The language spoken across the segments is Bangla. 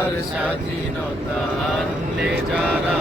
আমার স্বাধীনতা আনলে যারা,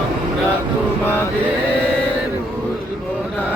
আমরা তোমাদের ভুলব না।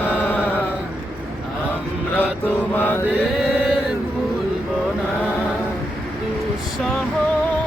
আমরা তোমাদের ভুলব না। দুঃসহ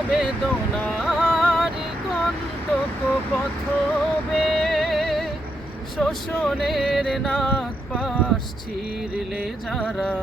বেদনার কণ্টক পথবে, শোষণের নাক পাশ ছিড়লে যারা,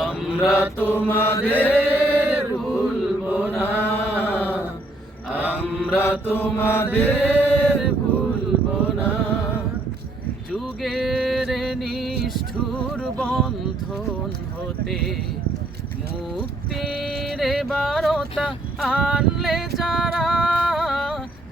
আমরা তোমাদের আমরা তোমাদের ভুলব না। যুগের নিষ্ঠুর বন্ধন হতে মুক্তির বারতা আনলে যারা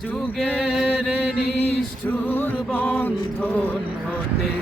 যুগের নিষ্ঠুর বন্ধন হতে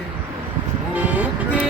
মুক্তির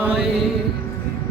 বিনিময়ে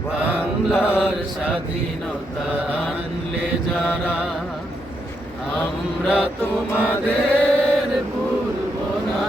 বাংলার স্বাধীনতা আনলে যারা আমরা তোমাদের ভুলব না।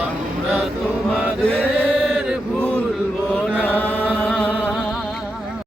আমরা তোমাদের